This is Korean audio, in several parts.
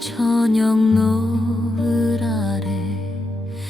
저녁 노을 아래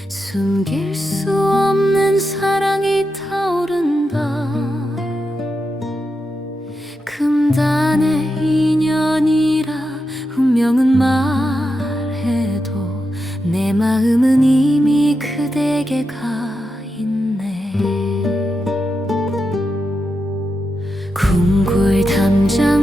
숨길 수 없는 사랑이 타오른다. 금단의 인연이라 운명은 말해도 내 마음은 이미 그대에게 가 있네. 궁굴 담장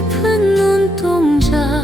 슬픈 눈동자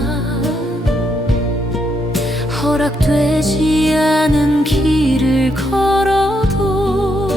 허락되지 않은 길을 걸어도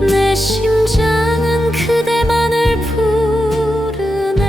내 심장은 그대만을 부르네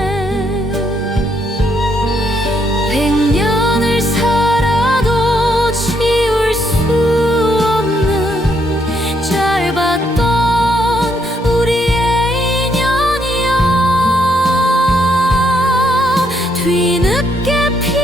뒤늦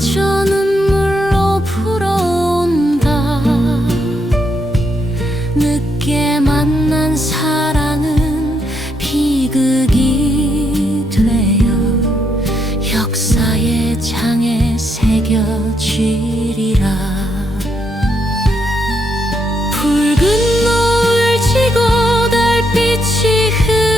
마저 눈물로 불어온다. 늦게 만난 사랑은 비극